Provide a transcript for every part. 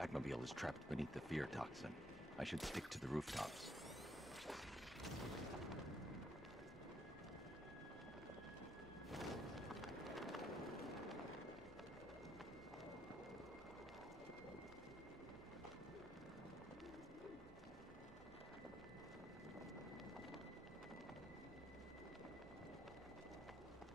Batmobile is trapped beneath the fear toxin. I should stick to the rooftops.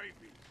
Ivy!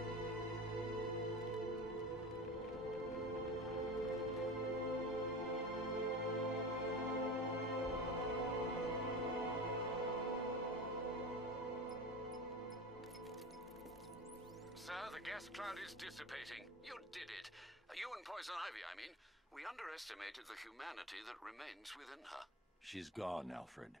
Gas cloud is dissipating. You did it. You and Poison Ivy, I mean. We underestimated the humanity that remains within her. She's gone, Alfred.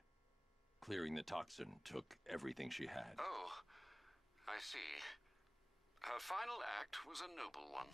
Clearing the toxin took everything she had. Oh, I see. Her final act was a noble one.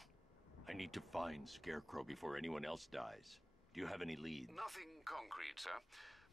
I need to find Scarecrow before anyone else dies. Do you have any leads? Nothing concrete, sir.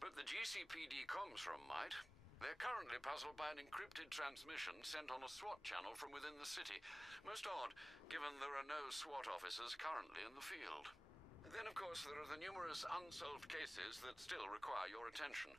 But the GCPD comms room might. They're currently puzzled by an encrypted transmission sent on a SWAT channel from within the city. Most odd, given there are no SWAT officers currently in the field. Then, of course, there are the numerous unsolved cases that still require your attention.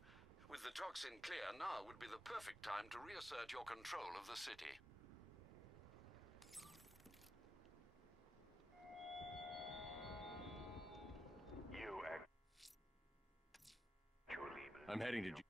With the toxin clear, now would be the perfect time to reassert your control of the city. You actually... I'm heading to... G-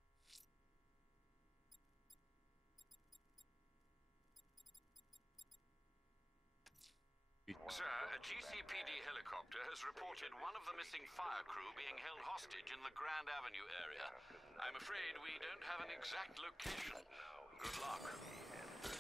Sir, a GCPD helicopter has reported one of the missing fire crew being held hostage in the Grand Avenue area. I'm afraid we don't have an exact location. Good luck.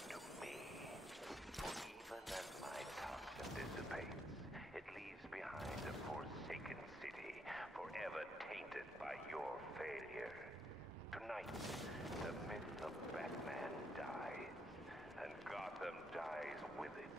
to me. For even as my toxin dissipates, it leaves behind a forsaken city, forever tainted by your failure. Tonight, the myth of Batman dies, and Gotham dies with it.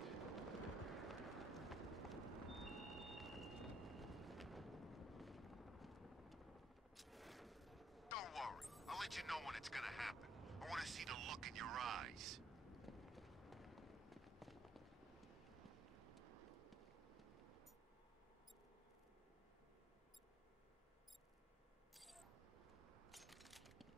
Don't worry. I'll let you know when it's gonna happen. I want to see the look in your eyes.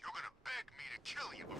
You're gonna beg me to kill you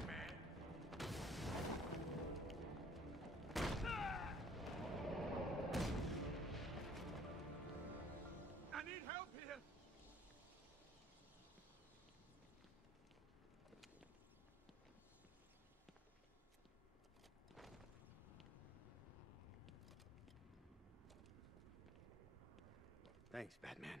Thanks, Batman.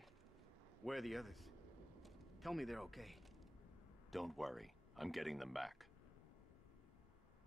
Where are the others? Tell me they're okay. Don't worry. I'm getting them back.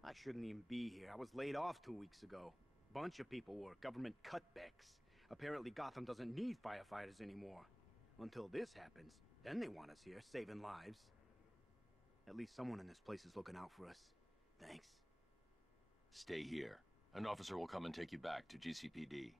I shouldn't even be here. I was laid off two weeks ago. Bunch of people were. Government cutbacks. Apparently Gotham doesn't need firefighters anymore. Until this happens, then they want us here, saving lives. At least someone in this place is looking out for us. Thanks. Stay here. An officer will come and take you back to GCPD.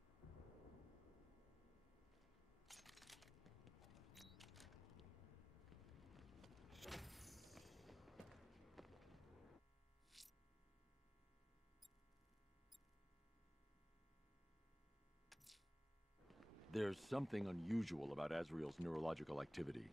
There's something unusual about Azrael's neurological activity.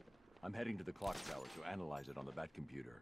I'm heading to the clock tower to analyze it on the Bat computer.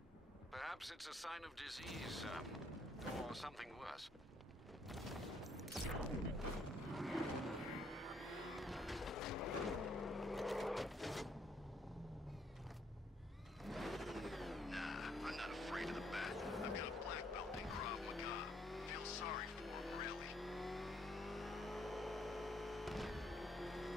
Perhaps it's a sign of disease, uh, or something worse.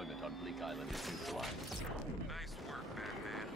Deployment on Bleak Island is neutralized. Nice work, Batman.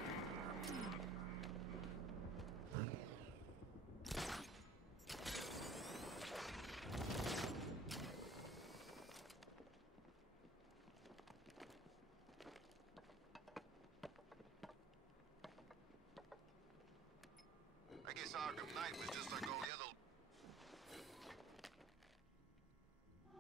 I guess Arkham Knight was just like all the other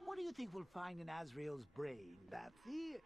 What do you think we'll find in Azrael's brain, Batsy?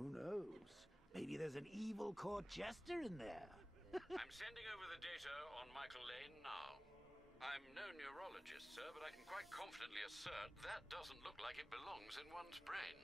Who knows? Maybe there's an evil court jester in there. I'm sending over the data on Michael Lane now. I'm no neurologist, sir, but I can quite confidently assert that doesn't look like it belongs in one's brain.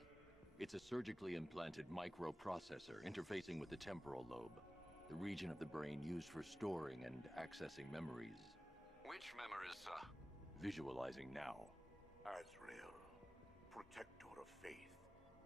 It's a surgically implanted microprocessor interfacing with the temporal lobe, the region of the brain used for storing and accessing memories. Which memories, sir? Visualizing now. Azrael, protector of faith,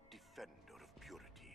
defender of purity.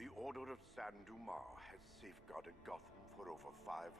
The Order of Saint Dumas has safeguarded Gotham for over 500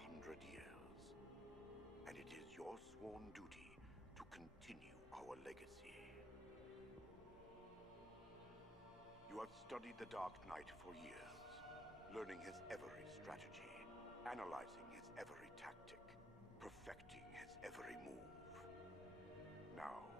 years. And it is your sworn duty to continue our legacy. You have studied the Dark Knight for years, learning his every strategy, analyzing his every tactic, perfecting his every move. Now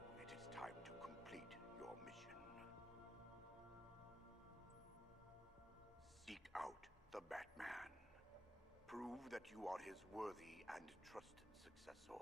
that you are his worthy and trusted successor.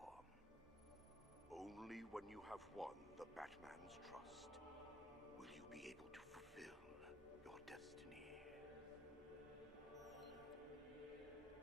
Only when you have won the Batman's trust will you be able to fulfill your destiny.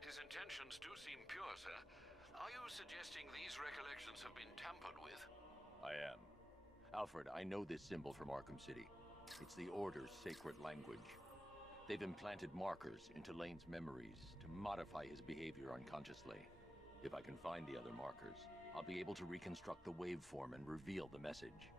His intentions do seem pure, sir. Are you suggesting these recollections have been tampered with? I am. Alfred, I know this symbol from Arkham City. It's the Order's sacred language. They've implanted markers into Lane's memories to modify his behavior unconsciously. If I can find the other markers, I'll be able to reconstruct the waveform and reveal the message.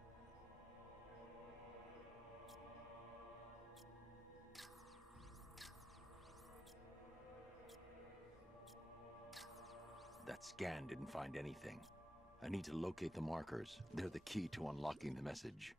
That scan didn't find anything. I need to locate the markers. They're the key to unlocking the message.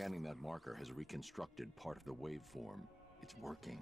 Scanning that marker has reconstructed part of the waveform. It's working.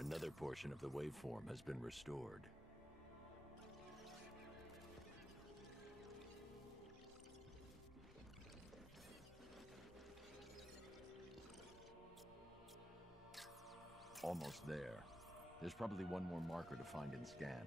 Another portion of the waveform has been restored. There's probably one more marker to find and scan.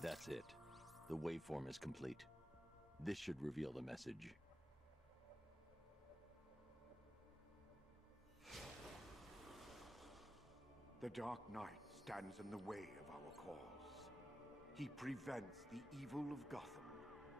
That's it. The waveform is complete. This should reveal the message. The Dark Knight stands in the way of our cause. He prevents the evil of Gotham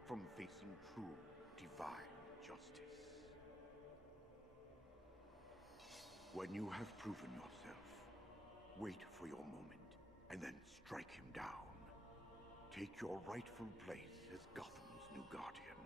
from facing true divine justice. When you have proven yourself, wait for your moment and then strike him down. Take your rightful place as Gotham's new guardian.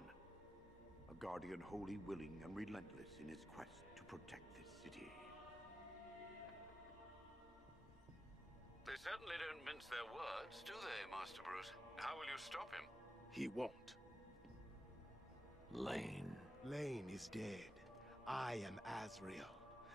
A guardian wholly willing and relentless in his quest to protect this city. They certainly don't mince their words, do they, Master Bruce? How will you stop him? He won't. Lane. Lane is dead. I am Azrael,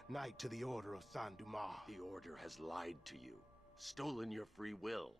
Knight to the Order of Saint Dumas. The Order has lied to you, stolen your free will.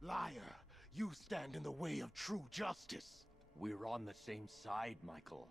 Liar! You stand in the way of true justice. We're on the same side, Michael.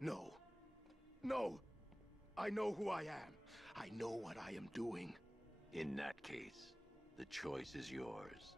No. No! I know who I am. I know what I am doing. In that case, the choice is yours.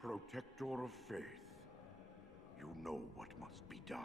Protector of faith, you know what must be done.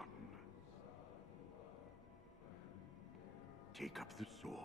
Take up the sword.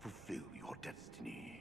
Fulfill your destiny.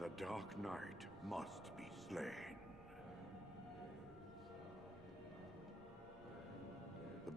The Dark Knight must be slain.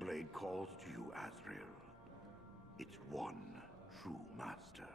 Blade calls to you, Azrael. Its one true master.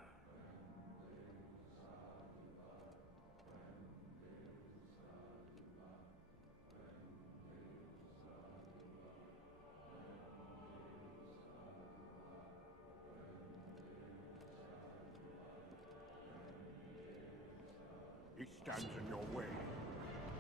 He stands in your way.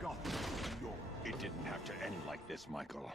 Gotham. It didn't have to end like this, Michael.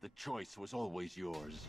The choice was always yours.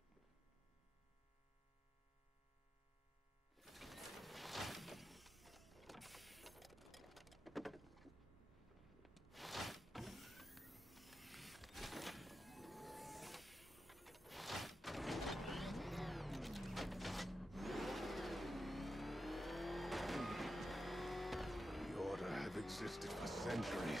The Order have existed for centuries.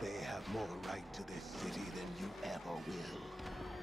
They have more right to this city than you ever will.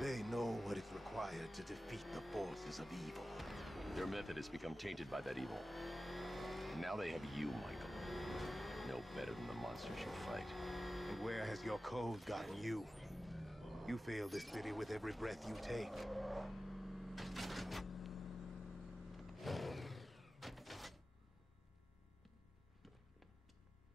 They know what is required to defeat the forces of evil. Their method has become tainted by that evil. And now they have you, Michael. No better than the monsters you fight. And where has your code gotten you? You fail this city with every breath you take.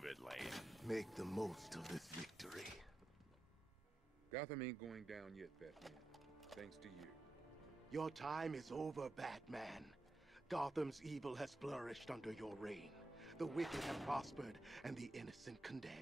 Move it, Lane. Make the most of this victory. Gotham ain't going down yet, Batman. Thanks to you. Your time is over, Batman. Gotham's evil has flourished under your reign. The wicked have prospered, and the innocent condemned.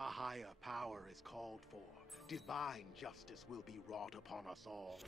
A higher power is called for. Divine justice will be wrought upon us all.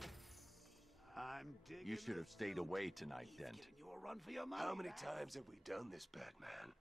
I'm digging You should have stayed away tonight, Dent. You a run for your money. How many Bat. times have we done this, Batman?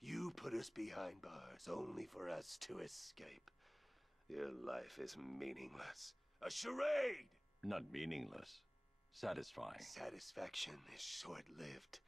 You put us behind bars only for us to escape. Your life is meaningless. A charade! Not meaningless. Satisfying. Satisfaction is short lived.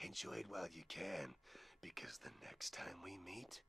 Enjoy it while you can, because the next time we meet,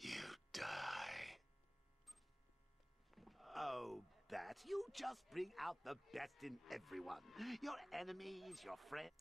you die. Oh, Bat, you just bring out the best in everyone. Your enemies, your friends.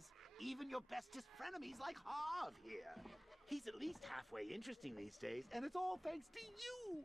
Friends, even your bestest frenemies like Harv here. He's at least halfway interesting these days, and it's all thanks to you.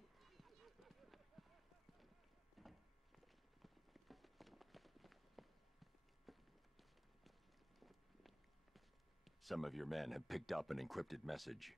Some of your men have picked up an encrypted message.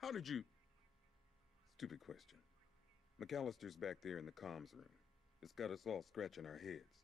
How did you... Stupid question. McAllister's back there in the comms room. It's got us all scratching our heads.